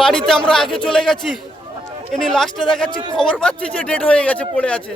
বাড়িতে আমরা আগে চলে গেছি। ইনি লাস্টে দেখাচ্ছি খবর পাচ্ছি যে ডেড হয়ে গেছে পড়ে আছে।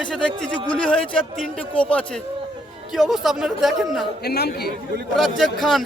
এসে দেখছি যে গুলি হয়েছে আর তিনটে কোপ আছে। কি অবস্থা আপনারা দেখেন না? এর নাম কি? রাজ্জাক খান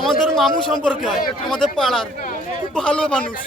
আমাদের মামু সম্পর্কে হয় আমাদের পাড়ার। খুব ভালো মানুষ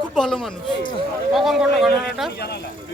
খুব ভালো মানুষ। কখন ঘটনাটা?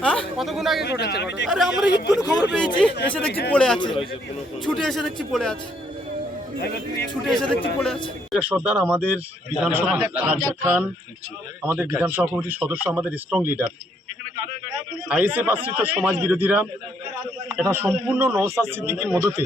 হ্যাঁ? কতক্ষণ আগে ঘটেছে আরে আমরা এক্ষুনি খবর পেয়েছি এসে দেখছি পড়ে আছে। ছুটে এসে দেখছি পড়ে আছে। সর্দার আমাদের বিধানসভা রাজ্জাক খান, আমাদের বিধানসভা কমিটির সদস্য, আমাদের স্ট্রং লিডার আইএসএফ আশ্রিত সমাজ বিরোধীরা, এটা সম্পূর্ণ নওসাদ সিদ্দিকির মদতে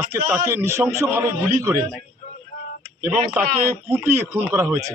আজকে তাকে নৃশংসভাবে গুলি করে এবং তাকে কুপিয়ে খুন করা হয়েছে।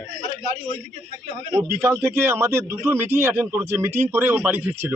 ও বিকাল থেকে আমাদের দুটো মিটিং অ্যাটেন্ড করেছে। মিটিং করে ও বাড়ি ফিরছিল।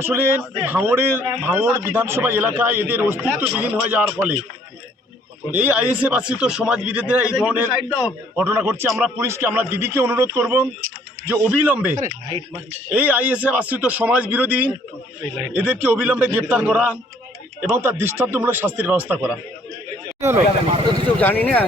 আসলে ভাঙড়ের ভাঙড় বিধানসভা এলাকায় এদের অস্তিত্ব বিলীন হয়ে যাওয়ার ফলে এই আইএসএফ আশ্রিত সমাজ বিরোধীরা এই ধরনের ঘটনা ঘটছে। আমরা পুলিশকে আমরা দিদিকে অনুরোধ করব যে অবিলম্বে এই আইএসএফ আশ্রিত সমাজ বিরোধী এদেরকে অবিলম্বে গ্রেপ্তার করা এবং তার দৃষ্টান্তমূলক শাস্তির ব্যবস্থা করা। কিছু জানি না।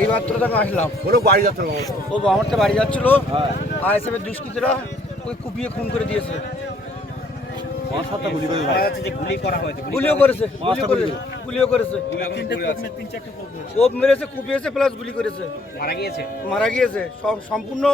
এই মাত্র তো আমি আসলাম। বলো বাড়ি যাচ্ছিল ও আমার তো বাড়ি যাচ্ছিল। আর এসবে দুষ্কৃতীরা ওই কুপিয়ে খুন করে দিয়েছে। গুলিও করেছে গুলিও করেছে গুলিও করেছে। ও মেরেছে কুপিয়েছে প্লাস গুলি করেছে। মারা গিয়েছে? মারা গিয়েছে। সব সম্পূর্ণ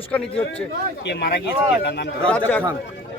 উস্কানিতে হচ্ছে। কে মারা গিয়েছে? কে তার নাম? কি? রাজ্জাক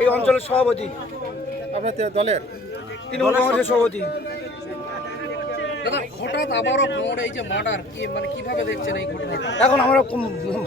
এই অঞ্চলের সভাপতি। আপনার দলের? তৃণমূল কংগ্রেসের সভাপতি। দাদা হঠাৎ আবারও ভাঙড়ে এই যে মার্ডার কি মানে কীভাবে দেখছেন এই ঘটনাটা? এখন আমরা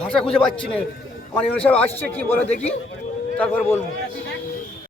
ভাষা খুঁজে পাচ্ছি না। আমার সাহেব আসছে কি বলে দেখি তারপরে বলব।